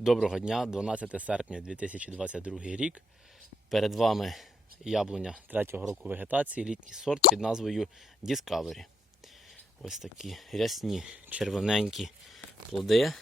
Доброго дня, 12 серпня 2022 рік. Перед вами яблуня третього року вегетації, літній сорт під назвою Discovery. Ось такі рясні червоненькі плоди.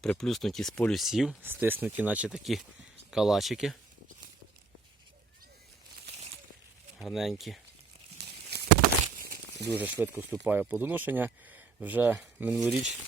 Приплюснуті з полюсів, стиснуті, наче такі калачики. Гарненькі. Дуже швидко вступає в плодоношення. Вже минулоріч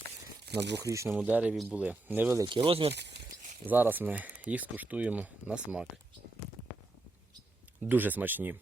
на двохрічному дереві були. Невеликий розмір. Зараз ми їх скуштуємо на смак. Дуже смачні.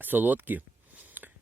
Солодкі.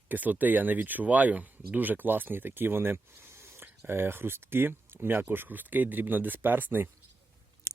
Кислоти я не відчуваю. Дуже класні такі вони е, хрусткі, м'якош хрусткий, дрібнодисперсний.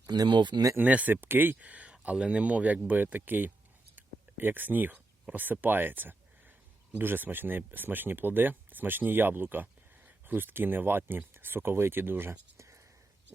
Немов не, не сипкий, але немов якби такий, як сніг, розсипається. Дуже смачні, смачні плоди, смачні яблука. Хрусткі, не ватні, соковиті дуже.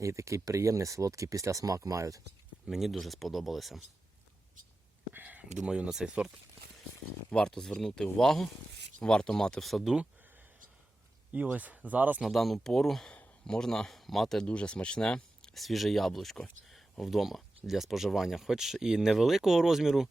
І такий приємний солодкий післясмак мають. Мені дуже сподобалося. Думаю, на цей сорт варто звернути увагу, варто мати в саду. І ось зараз на дану пору можна мати дуже смачне свіже яблучко вдома для споживання. Хоч і невеликого розміру,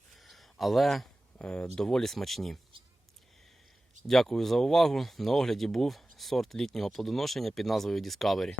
але е, доволі смачні. Дякую за увагу. На огляді був сорт літнього плодоношення під назвою Discovery.